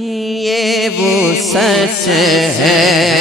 یہ وہ سچ ہے۔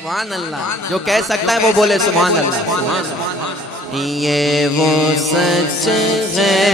سبحان اللہ۔ جو کہہ سکتا ہے وہ بولے سبحان اللہ۔ یہ وہ سچ ہے۔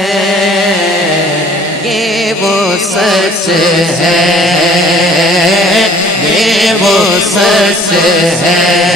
یہ وہ سچ ہے۔ یہ وہ سچ ہے۔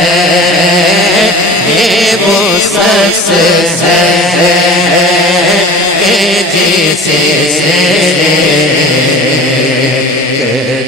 یہ وہ سچ ہے۔ جیسے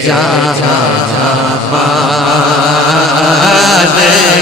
جہاں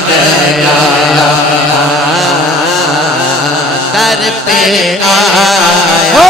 گیا۔ در پہ آیا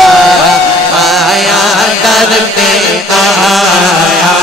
آیا در پہ آیا۔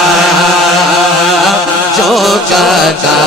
جو گدا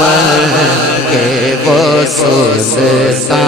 بن کے وہ سوزتا۔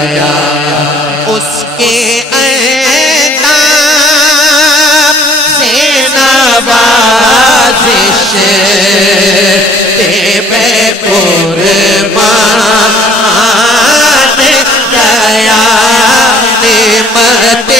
گیا اس کے اینا سے نوازش تے قربان گیا، نعمت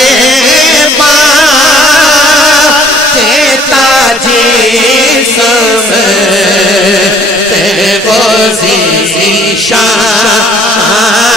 ماں تے تاجی تے وہ شان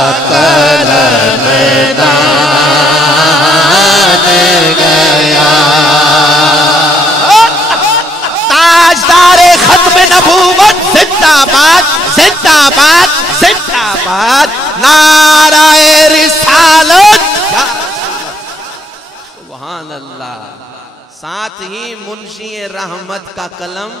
ہی منشی رحمت کا قلم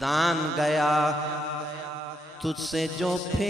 دان گیا۔ تجھ سے جو پھیر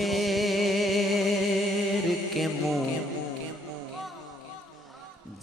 کے منہ،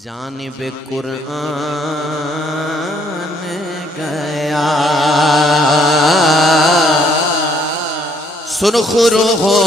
جانب قرآن گیا۔ سرخر ہو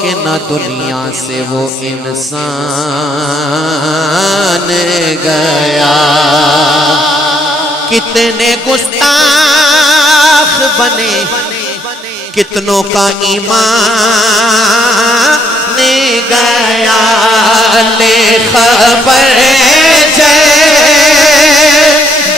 کہ نہ دنیا سے وہ انسان گیا۔ کتنے گستاخ بنے، کتنوں کا ایمان گیا، لے خبر جے۔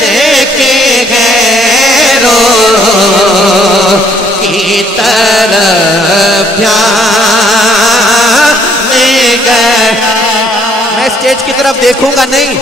دیکھے گیروں کی طرف جانے گئے میں اسٹیج کی طرف دیکھوں گا، نہیں۔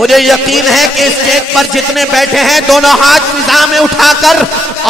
مجھے یقین ہے کہ اس چیک پر جتنے بیٹھے ہیں، دونوں ہاتھ فضا میں اٹھا کر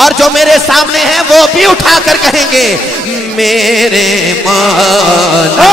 اور جو میرے سامنے ہیں، وہ بھی اٹھا کر کہیں گے، میرے مولا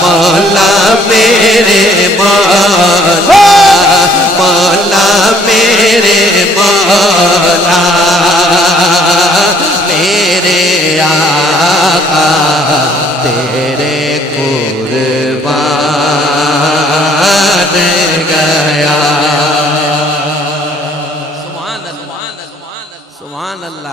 مولا، میرے مولا مولا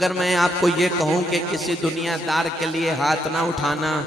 اگر میں آپ کو یہ کہوں کہ کسی دنیا دار کے لیے ہاتھ نہ اٹھانا،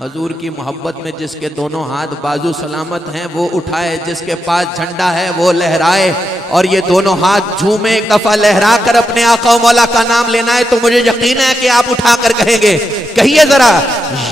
حضور کی محبت میں جس کے دونوں ہاتھ بازو سلامت ہیں، وہ اٹھائے، جس کے پاس جھنڈا ہے، وہ لہرائے۔ اور یہ دونوں ہاتھ جھومے ایک دفعہ لہرا کر اپنے آقا و مولا کا نام لینا ہے، تو مجھے یقین ہے کہ آپ اٹھا کر کہیں گے۔ کہیے ذرا،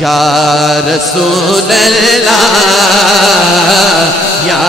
یا رسول اللہ، یا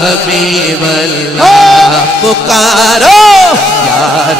حبیب اللہ، پکارو۔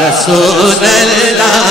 رسول اللہ،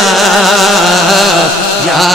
یا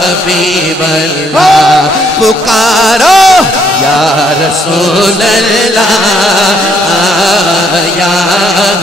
حبیب اللہ، پکارو، یا رسول اللہ، یا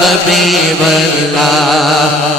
حبیب اللہ۔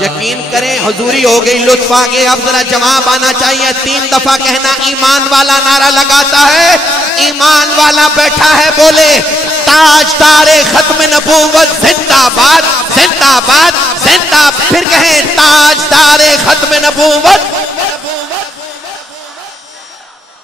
یقین کریں، حضوری ہو گئی، لطف آگے اب ذرا جواب آنا چاہیے۔ تین دفعہ کہنا، ایمان والا نعرہ لگاتا ہے، ایمان والا بیٹھا ہے، بولے تاج تارے ختم نبوت، زندہ باد زندہ باد، زندہ پھر کہیں تاج تارے ختم نبوت۔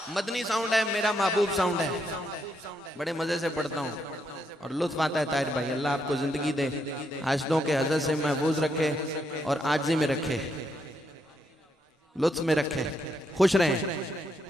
مدنی ساؤنڈ ہے، میرا محبوب ساؤنڈ ہے۔ بڑے مزے سے پڑھتا ہوں۔ اور لطف آتا ہے تائر بھائی، اللہ آپ کو زندگی دے۔ حاجدوں کے حضرت سے محبوظ رکھے اور آجزی میں رکھے۔ لطف میں رکھے۔ خوش رہیں۔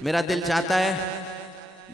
میرا دل چاہتا ہے،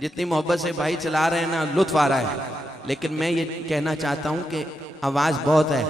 جتنی محبت سے بھائی چلا رہے ہیں نا، لطف آ رہا ہے۔ لیکن میں یہ کہنا چاہتا ہوں کہ آواز بہت ہے۔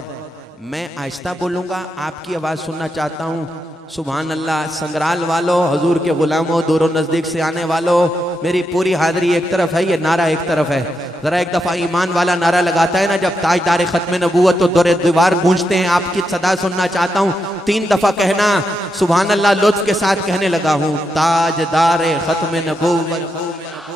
میں آہستہ بولوں گا، آپ کی آواز سننا چاہتا ہوں۔ سبحان اللہ، سنگرال والو، حضور کے غلاموں، دور و نزدیک سے آنے والو، میری پوری حاضری ایک طرف ہے، یہ نعرہ ایک طرف ہے۔ ذرا ایک دفعہ ایمان والا نعرہ لگاتا ہے نا، جب تاج دار ختم نبوت تو دور دیوار گونجتے ہیں۔ آپ کی صدا سننا چاہتا ہوں۔ تین دفعہ کہنا، سبحان اللہ، لطف کے ساتھ کہنے لگا ہوں۔ تاج دار ختم نبوت۔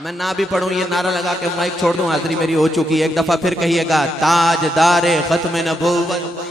میں نہ بھی پڑھوں، یہ نعرہ لگا کے مائک چھوڑ دوں، حاضری میری ہو چکی ایک دفعہ پھر کہیے گا، تاجدار ختم نبوت۔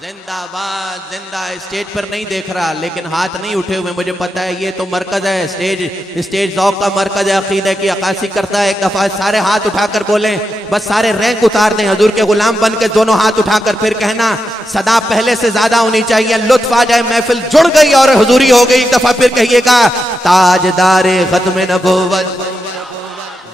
زندہ باد، زندہ اسٹیج پر نہیں دیکھ رہا، لیکن ہاتھ نہیں اٹھے ہوئے، مجھے پتا ہے یہ تو مرکز ہے، اسٹیج اسٹیج ذوق کا مرکز ہے عقیدہ کی عکاسی کرتا ہے، ایک دفعہ سارے ہاتھ اٹھا کر بولیں، بس سارے رینک اتار دیں، حضور کے غلام بن کے دونوں ہاتھ اٹھا کر پھر کہنا، صدا پہلے سے زیادہ ہونی چاہیے، لطف آ جائے، محفل جڑ گئی اور حضوری ہو گئی، ایک دفعہ پھر کہیے گا تاج دار ختم نبوت،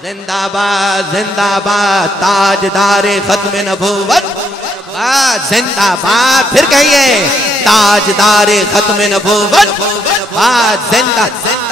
زندہ باد زندہ باد، تاجدار ختم نبوت۔ باد زندہ باد، پھر کہیے تاجدار ختم نبوت۔ باد زندہ،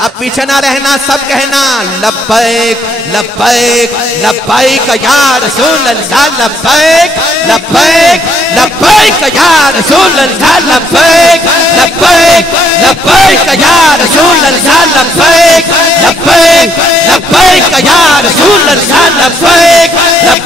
اب پیچھے نہ رہنا، سب کہنا لبائک لبائک لبائک یا رسول اللہ لبائک لبائک لبائک یا رسول اللہ لبائک لبائک لبائک یا رسول اللہ لبائک لبائک لبائک یا رسول اللہ لبائک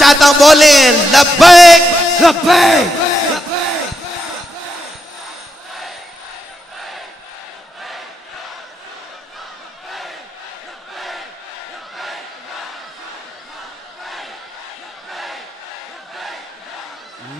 چاہتا ہوں بولیں لبیک۔ لبیک۔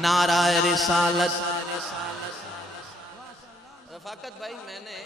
نعرہ رسالت۔ رفاقت بھائی میں نے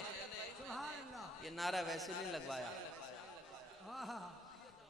یہ نعرہ ویسے نہیں لگوایا۔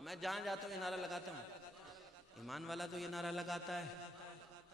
میں جہاں جاتا ہوں یہ نعرہ لگاتا ہوں۔ ایمان والا تو یہ نعرہ لگاتا ہے،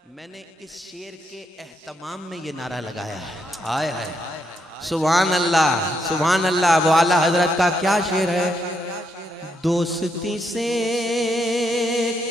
میں نے اس شیر کے اہتمام میں یہ نعرہ لگایا ہے۔ آئے آئے۔ سبحان اللہ سبحان اللہ وہ اعلیٰ حضرت کا کیا شیر ہے؟ دوستی سے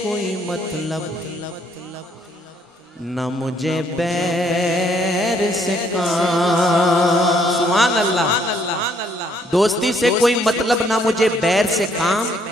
کوئی مطلب نہ مجھے بیر سے کام۔ سبحان اللہ دوستی سے کوئی مطلب نہ مجھے بیر سے کام۔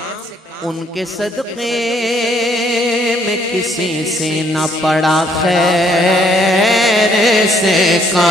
ان کے صدقے میں کسی سے نہ پڑا خیر سے کا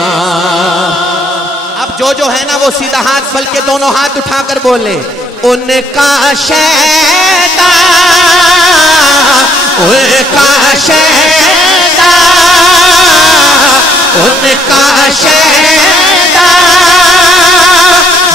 اب جو جو ہے نا وہ سیدھا ہاتھ، بلکہ دونوں ہاتھ اٹھا کر بولے۔ ان کا شیدا ان کا شیدا ان کا شیدا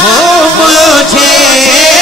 ہو مجھے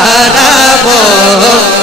Karamo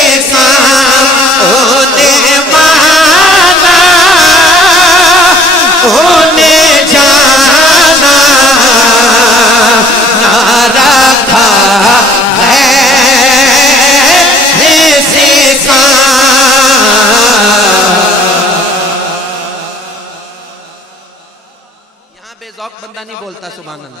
بولتا سبحان اللہ۔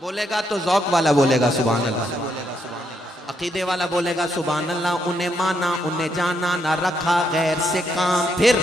بولے گا تو ذوق والا بولے گا سبحان اللہ۔ عقیدے والا بولے گا سبحان اللہ۔ انہیں مانا، انہیں جانا، نہ رکھا غیر سے کام۔ پھر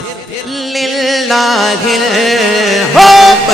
للہ الحب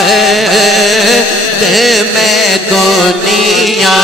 میں دنیا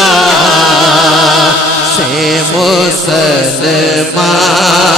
سے مسلمان۔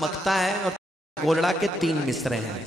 مکتا ہے اور گولڑا کے تین مصرے ہیں۔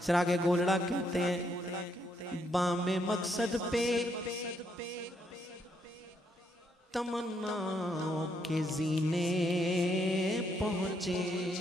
سرا گولڑا کہتے ہیں، بام مقصد پہ تمنا کے زینے پہنچے۔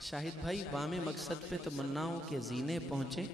شاہد بھائی، بام مقصد پہ تمناؤں کے زینے پہنچے۔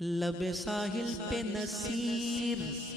لب ساحل پہ نصیر۔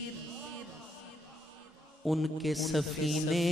ان کے سفینے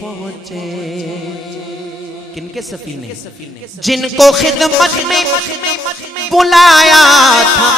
پہنچے۔ کن کے سفینے؟ جن کو خدمت میں بلایا تھا،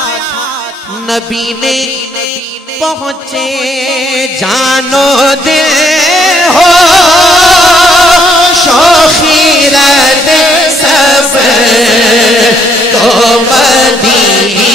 نبی نے پہنچے۔ جانو دل ہو، شوخی رد سب تو مدینہ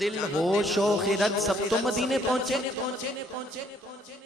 دل ہو شو خیرت سب تو مدینے پہنچے۔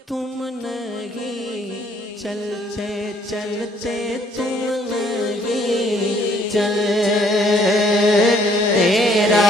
تم نہیں چلتے چلتے تم نہیں چلتے۔ تیرا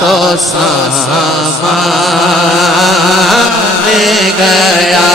تو سامان گیا۔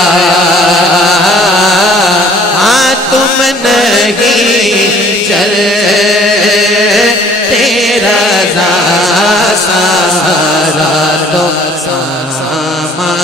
سارا تو سامان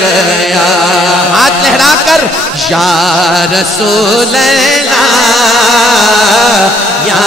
گیا ہاتھ لہرا کر، یا رسول اللہ، یا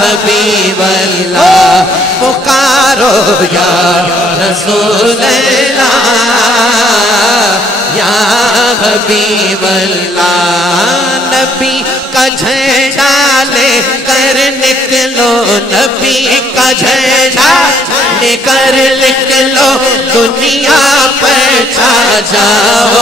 حبیب اللہ، پکارو یا رسول اللہ، یا حبیب اللہ، نبی کا جھنڈا جھنڈا لے کر نکلو دنیا پر چھا جاؤ۔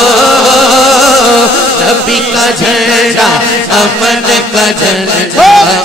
نبی کا جھنڈا، امن کا جھنڈا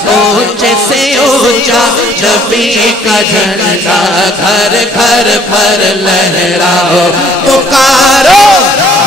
اونچے سے اونچا نبی کا جھنڈا۔ گھر گھر پر لہراؤ، پکارو۔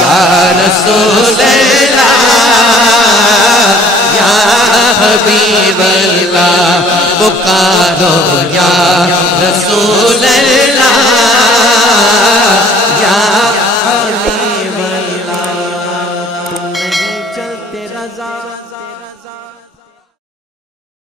یا رسول اللہ، یا حبیب اللہ پکارو یا رسول اللہ